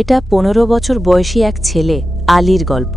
এটা পনেরো বছর বয়সী এক ছেলে, আলীর গল্প।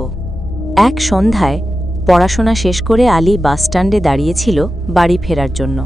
এক সন্ধ্যায় পড়াশোনা শেষ করে আলী বাসস্ট্যান্ডে দাঁড়িয়েছিল বাড়ি ফেরার জন্য।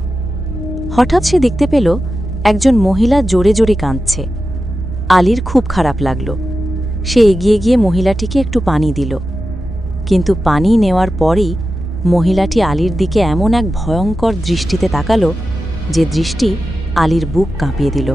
হঠাৎ সে দেখতে পেল একজন মহিলা জোরে জোরে কাঁদছে। আলীর খুব খারাপ লাগল। সে এগিয়ে গিয়ে মহিলাটিকে একটু পানি দিল। কিন্তু পানি নেওয়ার পরেই মহিলাটি আলীর দিকে এমন এক ভয়ঙ্কর দৃষ্টিতে তাকালো যে দৃষ্টি আলীর বুক কাঁপিয়ে দিল।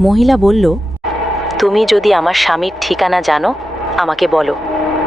মহিলা বলল তুমি যদি আমার স্বামীর ঠিকানা জানো, আমাকে বলো।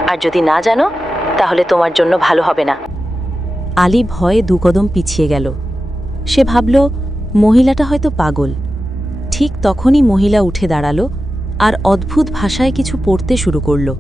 আর যদি না জানো, তাহলে তোমার জন্য ভালো হবে না। আলী ভয়ে দুকদম পিছিয়ে গেল। সে ভাবল, মহিলাটা হয়তো পাগল। ঠিক তখনই মহিলা উঠে দাঁড়াল আর অদ্ভুত ভাষায় কিছু পড়তে শুরু করল।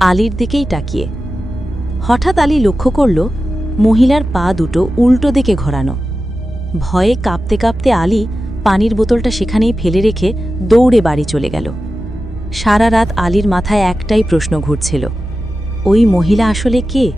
আলীর দিকেই তাকিয়ে। হঠাৎ আলী লক্ষ্য করল, মহিলার পা দুটো উল্টো দিকে ঘোরানো। ভয়ে কাঁপতে কাঁপতে আলী পানির বোতলটা সেখানেই ফেলে রেখে দৌড়ে বাড়ি চলে গেল। সারা রাত আলীর মাথায় একটাই প্রশ্ন ঘুরছিল, ওই মহিলা আসলে কে?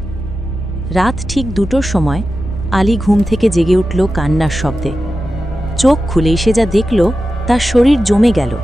রাত ঠিক দুটোর সময় আলী ঘুম থেকে জেগে উঠল কান্নার শব্দে। চোখ খুলেই সে যা দেখল, তার শরীর জমে গেল।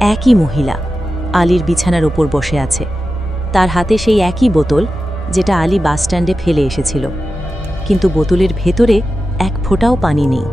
একই মহিলা আলীর বিছানার ওপর বসে আছে। তার হাতে সেই একই বোতল যেটা আলী বাসস্ট্যান্ডে ফেলে এসেছিল। কিন্তু বোতলের ভেতরে এক ফোঁটাও পানি নেই।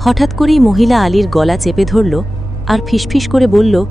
হঠাৎ করেই মহিলা আলীর গলা চেপে ধরল আর ফিসফিস করে বলল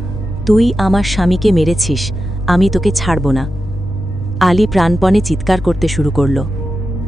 তুই আমার স্বামীকে মেরেছিস, আমি তোকে ছাড়ব না। আলী প্রাণপণে চিৎকার করতে শুরু করল।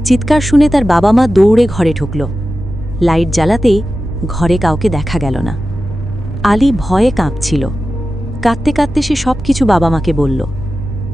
চিৎকার শুনে তার বাবা মা দৌড়ে ঘরে ঢুকল। লাইট জ্বালাতেই ঘরে কাউকে দেখা গেল না। আলী ভয়ে কাঁপছিল। কাঁদতে কাঁদতে সে সব কিছু বাবা মাকে বলল।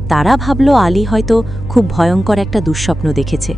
তারা ভাবল আলী হয়তো খুব ভয়ঙ্কর একটা দুঃস্বপ্ন দেখেছে।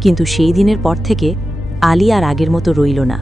কিন্তু সেই দিনের পর থেকে আলী আর আগের মতো রইল না।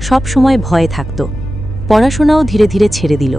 সব সময় ভয়ে থাকত। পড়াশোনাও ধীরে ধীরে ছেড়ে দিল।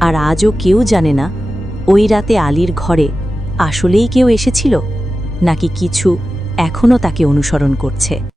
আর আজও কেউ জানে না, ওই রাতে আলীর ঘরে আসলেই কেউ এসেছিল, নাকি কিছু এখনও তাকে অনুসরণ করছে।